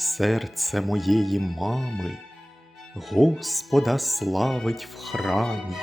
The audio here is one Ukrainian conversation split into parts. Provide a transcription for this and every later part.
Серце моєї мами Господа славить в храмі,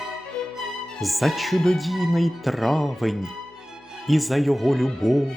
за чудодійний травень і за його любов.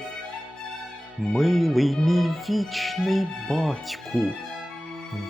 Милий мій вічний батьку,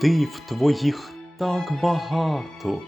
див твоїх так багато,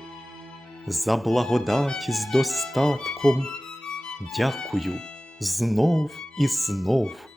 за благодать з достатком дякую знов і знов.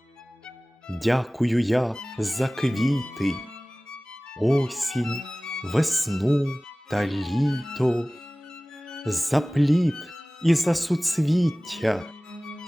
Дякую я за квіти, осінь, весну та літо, за плід і за суцвіття,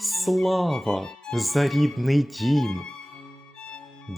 слава за рідний дім.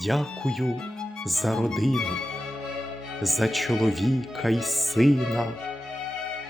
Дякую за родину, за чоловіка й сина,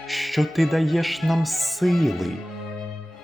що ти даєш нам сили,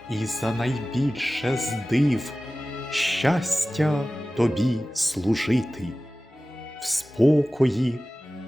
і за найбільше здив щастя тобі служити, в спокої,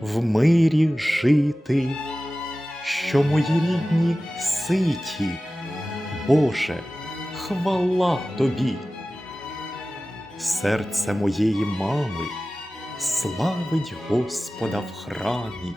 в мирі жити, що мої рідні ситі, Боже, хвала тобі. Серце моєї мами славить Господа в храмі.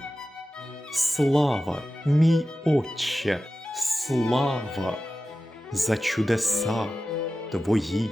Слава, мій Отче, слава за чудеса твої.